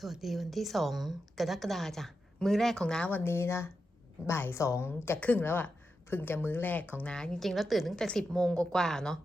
สวัสดีวันที่สองกรกฎาจ้ะมื้อแรกของน้าวันนี้นะบ่ายสองจะครึ่งแล้วอะ่ะพิ่งจะมื้อแรกของน้าจริงๆ แล้วตื่นตั้งแต่สิบโมงกว่าๆเนาะ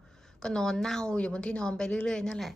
ก็นอนเน่าอยู่บนที่นอนไปเรื่อยๆนั่นแหละ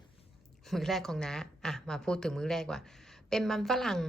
มื้อแรกของน้าอะมาพูดถึงมื้อแรกว่า เป็นมันฝรั่ง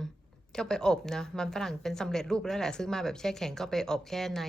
เที่เอาไปอบนะมันฝรั่งเป็นสำเร็จรูปแล้วแหละซื้อมาแบบแช่แข็งก็ไปอบแค่ใน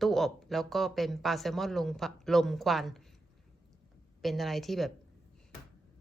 ตู้อบแล้วก็เป็นปลาแซลมอนลงลมควัน เป็นอะไรที่แบบ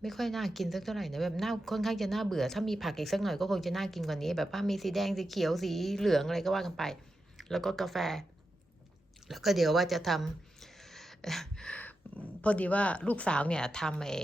ไม่ค่อยน่ากินสักเท่าไหร่นะแบบน่าค่อนข้างจะน่าเบื่อ ถ้ามีผักอีกสักหน่อยก็คงจะน่ากินกว่านี้ แบบว่ามีสีแดงสีเขียวสีเหลืองอะไรก็ว่ากันไป แล้วก็กาแฟ แล้วก็เดี๋ยวว่าจะทำพอดีว่าลูกสาวเนี่ยทำไอ้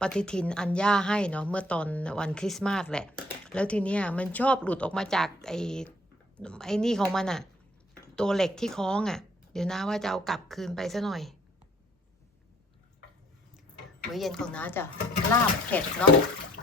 ปฏิทินอัญญาให้เนาะเมื่อตอนวันคริสต์มาสแหละ แล้วทีเนี้ยมันชอบหลุดออกมาจากไอ้ไอ้นี่ของมันอะตัวเหล็กที่คล้องอะเดี๋ยวนะว่าจะเอากลับคืนไปซะหน่อย มื้อเย็นของน้าจะลาบเผ็ดเนาะ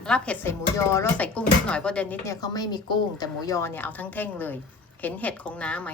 ลาบเผ็ดใส่หมูยอแล้วใส่กุ้งนิดหน่อยเพราะเดนนิสเนี่ยเขาไม่มีกุ้งแต่หมูยอเนี่ยเอาทั้งแท่งเลย เห็นเห็ดของน้าไหม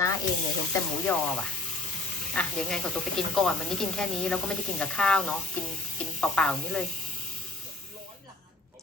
น้าเองเนี่ยเห็นแต่หมูยอว่ะอะเดี๋ยวไงขอตัวไปกินก่อนวันนี้กินแค่นี้แล้วก็ไม่ได้กินกับข้าวเนาะกินกินเปล่าๆนี้เลย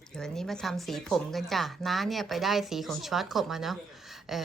เดี๋ยววันนี้มาทำสีผมกันจ้ะน้าเนี่ยไปได้สีของชอตคบมาเนาะเอ่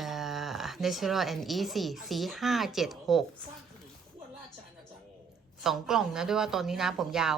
อ natural and easy สีห้าเจ็ดหก สองกล่องนะด้วยว่าตอนนี้นะผมยาว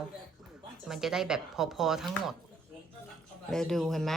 มันจะได้แบบพอๆทั้งหมดแล้วดูเห็นไหม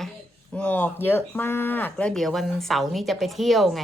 งอกเยอะมากแล้วเดี๋ยววันเสาร์นี้จะไปเที่ยวไง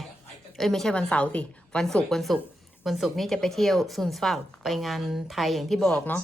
เอ้ยไม่ใช่วันเสาร์สิวันศุกร์วันศุกร์วันศุกร์นี้จะไปเที่ยวซุนสฟาไปงานไทยอย่างที่บอกเนาะ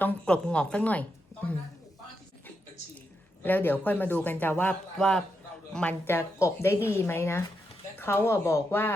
ต้องกลบงอกสักหน่อยอแล้วเดี๋ยวค่อยมาดูกันจะว่าว่ามันจะกบได้ดีไหมนะเขาอะบอกว่า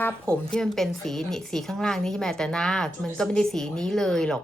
ถ้าผมที่มันเป็นสีนี่สีข้างล่างนี่ใช่ไหมแต่หน้า มันก็ไม่ได้สีนี้เลยหรอก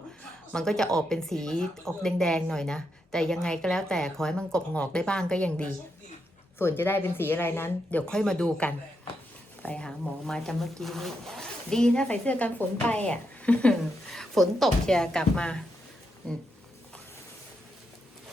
มันก็จะออกเป็นสีออกแดงๆหน่อยนะ แต่ยังไงก็แล้วแต่ขอให้มันกบงอกได้บ้างก็ยังดี ส่วนจะได้เป็นสีอะไรนั้น เดี๋ยวค่อยมาดูกัน ไปหาหมอมาจำเมื่อกี้นี้ ดีนะใส่เสื้อกันฝนไปอะ ฝนตกเชียกลับมา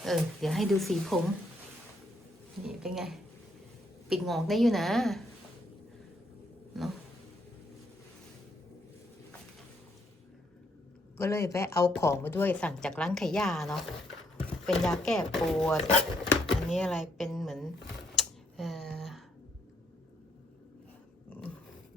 เออ เดี๋ยวให้ดูสีผม นี่เป็นไง ปิดงอกได้อยู่นะ เนาะ ก็เลยแวะเอาของมาด้วยสั่งจากร้านขายยาเนาะเป็นยาแก้ปวด อันนี้อะไรเป็นเหมือนเออ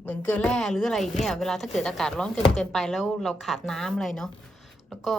เหมือนเกลือแร่หรืออะไรอย่างเงี้ยเวลาถ้าเกิดอากาศร้อนเกินเกินไปแล้วเราขาดน้ำอะไรเนาะแล้วก็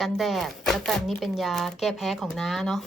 กันแดดแล้วก็อันนี้เป็นยาแก้แพ้ของน้าเนาะ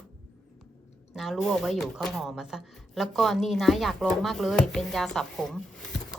น้ารั่วไว้อยู่เข้าห่อมาซะแล้วก็นี่นะอยากลองมากเลย เป็นยาสระผม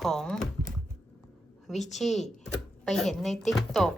ของวิชี่ ไปเห็นในติ๊กต็อก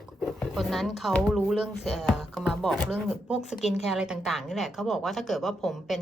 คนนั้นเขารู้เรื่องเอ่อเขามาบอกเรื่องพวกสกินแคร์อะไรต่างๆนี่แหละเขาบอกว่าถ้าเกิดว่าผมเป็น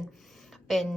เป็น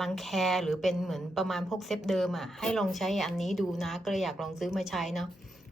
รังแคหรือเป็นเหมือนประมาณพวกเซฟเดิมอะให้ลองใช้อันนี้ดูนะก็เลยอยากลองซื้อมาใช้เนาะ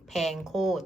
แพงโคตร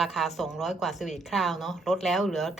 ราคา 200 กว่าสวีทคราวเนาะลดแล้วเหลือ 999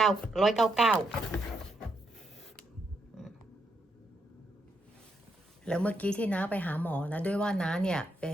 แล้วเมื่อกี้ที่น้าไปหาหมอนะด้วยว่าน้าเนี่ยไป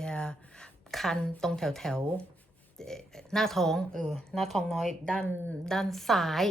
คันตรงแถวแถว หน้าท้องเออหน้าท้องน้อยด้านด้านซ้าย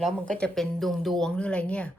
แล้วมันก็จะเป็นดวงดวงหรืออะไรเงี้ย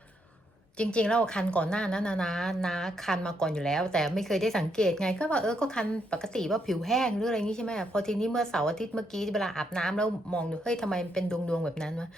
จริงๆแล้วคันก่อนหน้านั้นนะนะนาคันมาก่อนอยู่แล้ว แต่ไม่เคยได้สังเกตไงก็ว่าเออก็คันปกติว่าผิวแห้งหรืออะไรงี้ใช่ไหมพอทีนี้เมื่อเสาร์อาทิตย์เมื่อกี้เวลาอาบน้ำแล้วมองดูเฮ้ยทำไมมันเป็นดวงดวงๆแบบนั้นวะ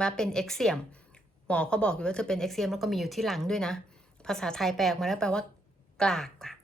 มาเป็นเอ็กเซียมหมอเขาบอกอยู่ว่าเธอเป็นเอ็กเซียมแล้วก็มีอยู่ที่หลังด้วยนะ ภาษาไทยแปลออกมาแล้วแปลว่ากลากอะ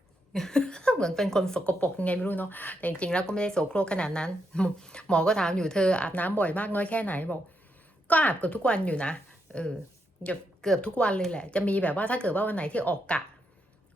เหมือนเป็นคนสกปรกยังไงไม่รู้เนาะแต่จริงๆแล้วก็ไม่ได้โสโครกขนาดนั้น หมอก็ถามอยู่เธออาบน้ำบ่อยมากน้อยแค่ไหนบอก ก็อาบเกือบทุกวันอยู่นะเออเกือบทุกวันเลยแหละ จะมีแบบว่าถ้าเกิดว่าวันไหนที่ออกกะ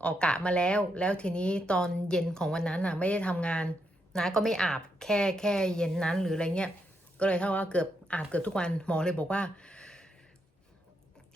ออกกะมาแล้ว แล้วทีนี้ตอนเย็นของวันนั้นอะ ไม่ได้ทำงานนะก็ไม่อาบแค่แค่เย็นนั้นหรืออะไรเงี้ยก็เลยเท่าว่าเกือบอาบเกือบทุกวันหมอเลยบอกว่า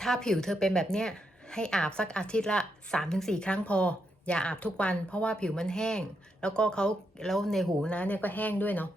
ถ้าผิวเธอเป็นแบบเนี้ยให้อาบสักอาทิตย์ละสามถึงสี่ครั้งพอ อย่าอาบทุกวัน เพราะว่าผิวมันแห้ง แล้วก็เขาแล้วในหูนะเนี่ยก็แห้งด้วยเนาะ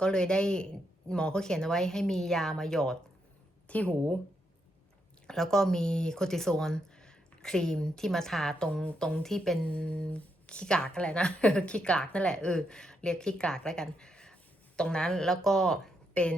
ก็เลยได้หมอเขาเขียนเอาไว้ให้มียามาหยอดที่หู แล้วก็มีโคร์ติโซนครีมที่มาทาตรงตรงที่เป็นขี้กากนั่นแหละนะขี้กากนั่นแหละเออเรียกขี้กากแล้วกัน ตรงนั้นแล้วก็ เป็น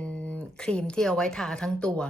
ครีมที่เอาไว้ทาทั้งตัว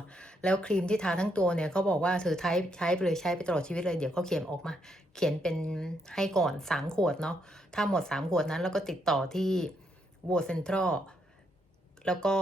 แล้วครีมที่ทาทั้งตัวเนี่ยเขาบอกว่าเธอใช้ใช้ไปเลยใช้ไปตลอดชีวิตเลยเดี๋ยวเขาเขียนออกมา เขียนเป็นให้ก่อน 3 ขวดเนาะถ้าหมด 3 ขวดนั้น แล้วก็ติดต่อที่วัวเซ็นทรัลแล้วก็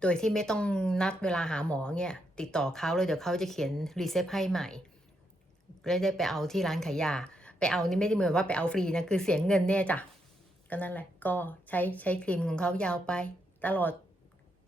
โดยที่ไม่ต้องนัดเวลาหาหมอเนี่ยติดต่อเขาเลยเดี๋ยวเขาจะเขียนรีเซพให้ใหม่แล้วได้ไปเอาที่ร้านขายยา ไปเอานี่ไม่ได้เหมือนว่าไปเอาฟรีนะคือเสียเงินเนี่ยจ้ะก็นั่นแหละก็ใช้ใช้ครีมของเขายาวไปตลอด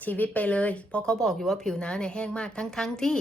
ชีวิตไปเลย เพราะเขาบอกอยู่ว่าผิวน้าเนี่ยแห้งมากทั้งทั้งที่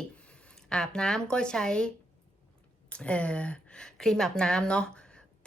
อาบน้ำก็ใช้ครีมอาบน้ำเนาะ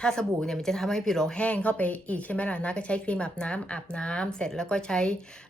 ถ้าสบู่เนี่ยมันจะทำให้ผิวเราแห้งเข้าไปอีกใช่ไหมล่ะนะก็ใช้ครีมอาบน้ำอาบน้ำเสร็จแล้วก็ใช้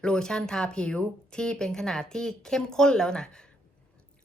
โลชั่นทาผิวที่เป็นขนาดที่เข้มข้นแล้วนะ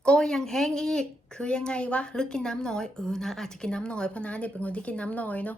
ก็ยังแห้งอีกคือยังไงวะหรือกินน้ำน้อยเออนะอาจจะกินน้ำน้อยเพราะนะเนี่ยเป็นคนที่กินน้ำน้อยเนาะ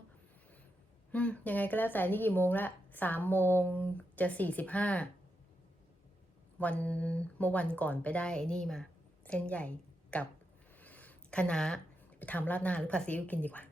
อืมยังไงก็แล้วแต่นี่กี่โมงละสามโมงจะสี่สิบห้า วันเมื่อวันก่อนไปได้ไอ้นี่มา เส้นใหญ่กับคณะไปทำราดหน้าหรือผัดซีอิ๊วกินดีกว่า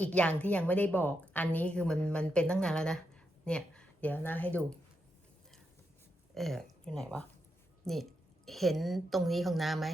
อีกอย่างที่ยังไม่ได้บอก อันนี้คือมันมันเป็นตั้งนานแล้วนะ เนี่ย เดี๋ยวหนะให้ดู เอออยู่ไหนวะ นี่ เห็นตรงนี้ของน้าไหม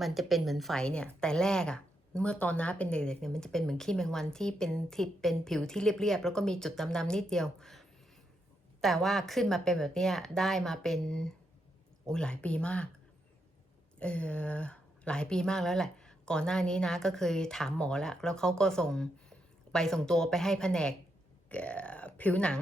มันจะเป็นเหมือนไฝเนี่ย แต่แรกอะเมื่อตอนน้าเป็นเด็กๆเนี่ยมันจะเป็นเหมือนขี้แมงวันที่เป็นที่เป็นผิวที่เรียบๆแล้วก็มีจุดดำๆนิดเดียว แต่ว่าขึ้นมาเป็นแบบเนี้ยได้มาเป็นโอ้ยหลายปีมาก เออหลายปีมากแล้วแหละ ก่อนหน้านี้นะก็เคยถามหมอแล้ว แล้วเขาก็ส่งใบส่งตัวไปให้แผนกผิวหนัง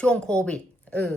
ช่วงโควิด เออ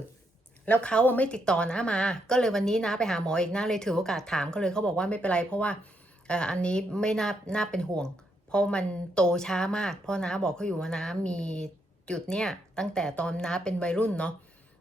แล้วเขาไม่ติดต่อนะมา ก็เลยวันนี้นะไปหาหมออีกนะเลยถือโอกาสถามเขาเลยเขาบอกว่าไม่เป็นไร เพราะว่าอออันนี้ไม่น่าน่าเป็นห่วง เพราะมันโตช้ามาก เพราะน้าบอกเขาอยู่ว่าน้ามี จุดเนี้ยตั้งแต่ตอนน้าเป็นวัยรุ่นเนาะ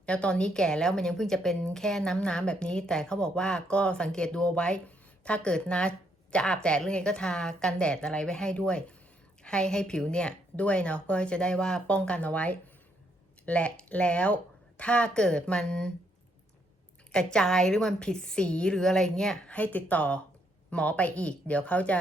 แล้วตอนนี้แก่แล้วมันยังเพิ่งจะเป็นแค่น้ำน้ำแบบนี้ แต่เขาบอกว่าก็สังเกตดูไว้ ถ้าเกิดนะจะอาบแดดหรือไงก็ทากันแดดอะไรไว้ให้ด้วย ให้ให้ผิวเนี่ยด้วยเนาะเพื่อจะได้ว่าป้องกันเอาไว้ และแล้วถ้าเกิดมันกระจายหรือมันผิดสีหรืออะไรเงี้ยให้ติดต่อหมอไปอีก เดี๋ยวเขาจะ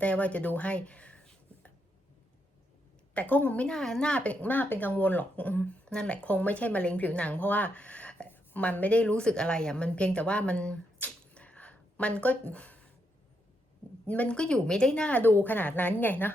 ได้ว่าจะดูให้ แต่ก็คงไม่น่าน่าเป็นน่าเป็นกังวลหรอกนั่นแหละคงไม่ใช่มะเร็งผิวหนัง เพราะว่ามันไม่ได้รู้สึกอะไรอะ มันเพียงแต่ว่ามัน มันก็ มันก็อยู่ไม่ได้น่าดูขนาดนั้นไงนะ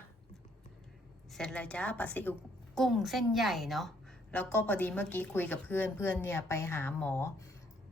เสร็จแล้วจ้าปลาซิวกุ้งเส้นใหญ่เนาะแล้วก็พอดีเมื่อกี้คุยกับเพื่อนเพื่อนเนี่ยไปหาหมอ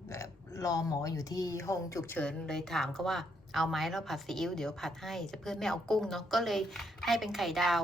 แบบรอหมออยู่ที่ห้องฉุกเฉินเลยถามเขาว่าเอาไหมแล้วผัดซีอิ๊วเดี๋ยวผัดให้แต่เพื่อนไม่เอากุ้งเนาะก็เลยให้เป็นไข่ดาว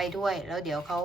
ไปด้วย แล้วเดี๋ยวเขา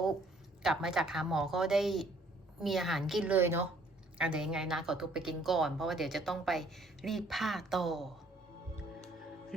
กลับมาจากหาหมอก็ได้มีอาหารกินเลยเนาะอะเดี๋ยวยังไงนะขอตัวไปกินก่อน เพราะว่าเดี๋ยวจะต้องไปรีดผ้าต่อ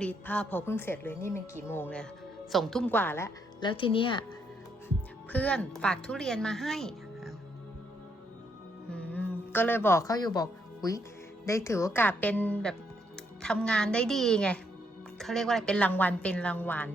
รีดผ้าพอเพิ่งเสร็จเลยนี่มันกี่โมงเลยสองทุ่มกว่าแล้ว แล้วทีเนี้ยเพื่อนฝากทุเรียนมาให้ก็เลยบอกเขาอยู่บอกอุ้ยได้ถือโอกาสเป็นแบบทำงานได้ดีไงเขาเรียกว่าอะไรเป็นรางวัลเป็นรางวัล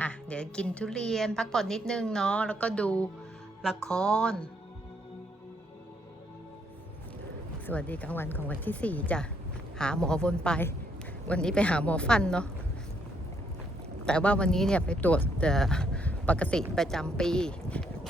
อะเดี๋ยวกินทุเรียนพักผ่อนนิดนึงเนาะแล้วก็ดูละคร สวัสดีกลางวันของวันที่สี่จ้ะ หาหมอวนไป วันนี้ไปหาหมอฟันเนาะแต่ว่าวันนี้เนี่ยไปตรวจปกติประจำปี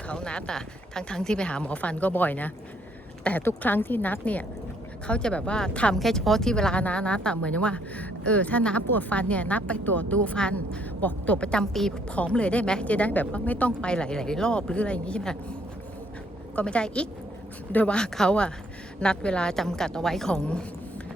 เขานัดอะทั้งๆทที่ไปหาหมอฟันก็บ่อยนะ แต่ทุกครั้งที่นัดเนี่ย เขาจะแบบว่าทำแค่เฉพาะที่เวลานะนัดอะเหมือนว่า เออ ถ้าน้าปวดฟันเนี่ยนัดไปตรวจดูฟัน บอกตรวจประจำปีพร้อมเลยได้ไหมจะได้แบบว่าไม่ต้องไปหลายๆรอบหรืออะไรอย่างนี้ใช่ไหมก็ไม่ได้อีก โดยว่าเขาอะนัดเวลาจำกัดเอาไว้ของ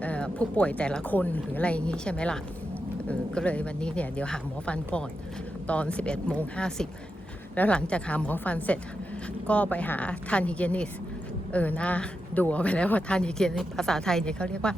ออผู้ป่วยแต่ละคนหรืออะไรอย่างนี้ใช่ไหมล่ะเออก็เลยวันนี้เนี่ยเดี๋ยวหาหมอฟันก่อนตอน 11โมง50 แล้วหลังจากหาหมอฟันเสร็จ ก็ไปหาทันฮิเกนิส เออหนะดูเอาไปแล้วว่าทันฮิเกนิสภาษาไทยเนี่ยเขาเรียกว่า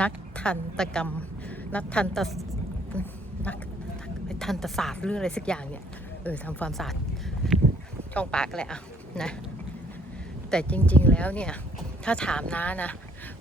นักทันตกรรม นักทันตนักทันตศาสตร์หรืออะไรสักอย่างเนี่ยเออทำความสะอาดช่องปากแหละนะ แต่จริง ๆ แล้วเนี่ย ถ้าถามน้านะ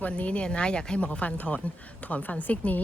วันนี้เนี่ยน้าอยากให้หมอฟันถอนถอนฟันซิกนี้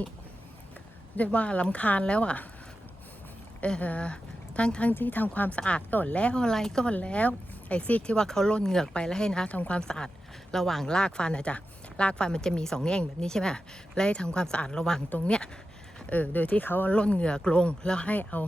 ด้วยว่าลำคาญแล้วอะ เออทั้งทั้งที่ทำความสะอาดก่อนแล้วอะไรก่อนแล้ว ไอซีกที่ว่าเขาล่นเหงือกไปแล้วให้นะทำความสะอาดระหว่างลากฟันนะจ๊ะลากฟันมันจะมีสองแง่งแบบนี้ใช่ไหมแล้วให้ทำความสะอาดระหว่างตรงเนี้ยเออโดยที่เขาล่นเหงือกลงแล้วให้เอา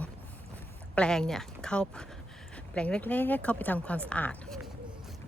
แปรงเนี่ยเข้าแปรงเล็กๆเข้าไปทำความสะอาด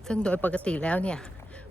ซึ่งโดยปกติแล้วเนี่ย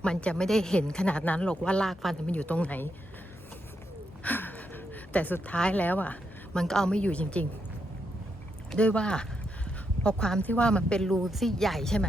มันจะไม่ได้เห็นขนาดนั้นหรอกว่าลากฟันมันอยู่ตรงไหน แต่สุดท้ายแล้วอะ มันก็เอาไม่อยู่จริง ๆ ด้วยว่า พราะความที่ว่ามันเป็นรูซี่ใหญ่ใช่ไหม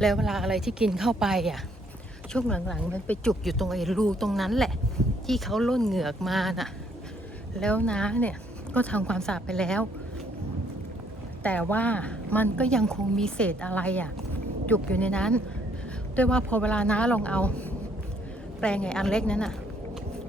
แล้วเวลาอะไรที่กินเข้าไปอะ ช่วงหลังๆ มันไปจุกอยู่ตรงไอ้รูตรงนั้นแหละ ที่เขาล่นเหงือกมาน่ะ แล้วน้าเนี่ยก็ทำความสะอาดไปแล้ว แต่ว่ามันก็ยังคงมีเศษอะไรอะ จุกอยู่ในนั้น ด้วยว่าพอเวลาน้าลองเอา แปรงไงอันเล็กนั้นอะ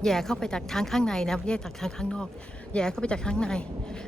แย่เข้าไปจากทางข้างในนะไม่ใช่จากทางข้างนอก แย่เข้าไปจากข้างใน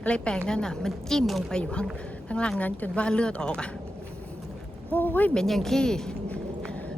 อะไรแปรงนั่นอะ มันจิ้มลงไปอยู่ข้าง ข้างล่างนั้นจนว่าเลือดออกอะโอ้ยเหม็นอย่างขี้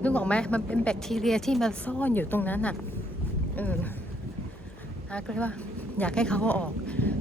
นึกออกไหมมันเป็นแบคทีเรียที่มันซ่อนอยู่ตรงนั้นอะเออน้าก็เลยว่า อยากให้เขาเอาออก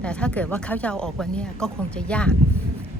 แต่ถ้าเกิดว่าเขาจะเอาออกวันนี้ก็คงจะยาก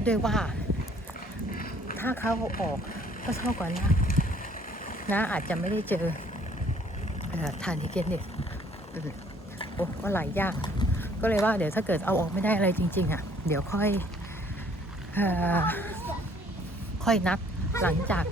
ด้วยว่า ถ้าเขาเอาออกก็เท่ากับนะนะอาจจะไม่ได้เจอทานิเกนเนี่ยอืมโอ้ก็หลายยาก ก็เลยว่าเดี๋ยวถ้าเกิดเอาออกไม่ได้อะไรจริง ๆ อะ เดี๋ยวค่อย ค่อยนัดหลังจาก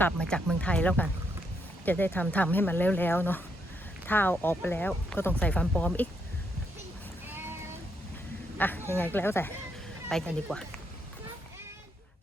กลับมาจากเมืองไทยแล้วกัน จะได้ทำทำให้มันแล้วๆเนาะถ้าเอาออกไปแล้วก็ต้องใส่ฟันปลอมอีกอะยังไงก็แล้วแต่ไปกันดีกว่า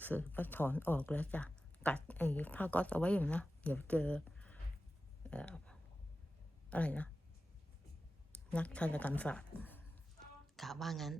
สือก็ถอนออกแล้วจ้ะกัดไอ้ผ้าก๊อซเอาไว้อยู่นะ เดี๋ยวเจอเอ่ออะไรนะ นักทันตกรรมศาสตร์กะว่างั้น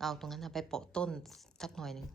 เอาตรงนั้นนะไปโปะต้นสักหน่อยหนึ่ง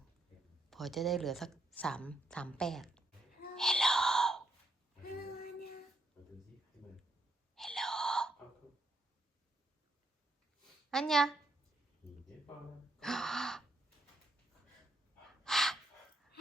พอจะได้เหลือสักสามสามแปด Hello Hello อันยา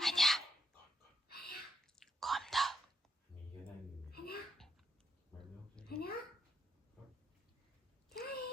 อันยาคอมเถอะ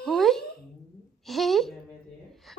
เฮ้ย เฮ้ย ปัดผมหน่อยลูก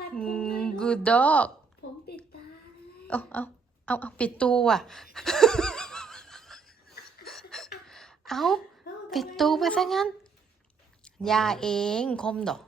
good dog ผมปิดตาเลยเอาเอาเอาเอาปิดตูอะ เอาเอ้าปิดตูไปซะงั้น ยาเองคมดอก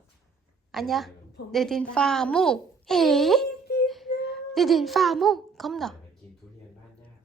อันยะผมเดดินฟามูเอ๋เดดินฟามูคมดอกไปกินทุเรียนบ้านญาติ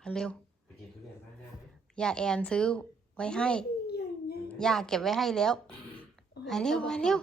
อะเร็วไปกินทุเรียนบ้านญาติไหมยาแอนซื้อไว้ให้อย่างเงี้ยยาเก็บไว้ให้แล้วโอ้โหมาเร็วจะบอกมาเร็ว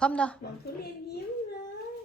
กินยิ้มคมดอกบอกทุเรียนยิ้มเลย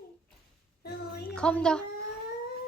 โอ้ยคมดอก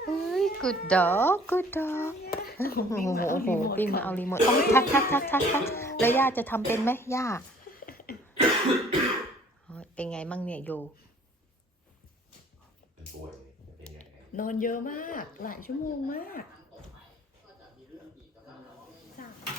เฮ้ย good dog good dog โอ้โหโอ้โหปิ้งมาเอารีโมทเอาทักทักทักทักทักแล้วย่าจะทำเป็นไหมย่าอ๋อเป็นไงมั่งเนี่ยโยเป็นป่วยจะเป็นยังไงนอนเยอะมาก หลายชั่วโมงมาก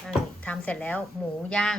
อันนี้ทำเสร็จแล้วหมูย่าง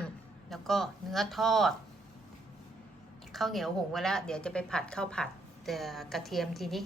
แล้วก็เนื้อทอด ข้าวเหนียวหุงไว้แล้ว เดี๋ยวจะไปผัดข้าวผัดแต่กระเทียมทีนี้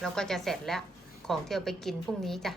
เราก็จะเสร็จแล้ว ของที่เราไปกินพรุ่งนี้จ้ะ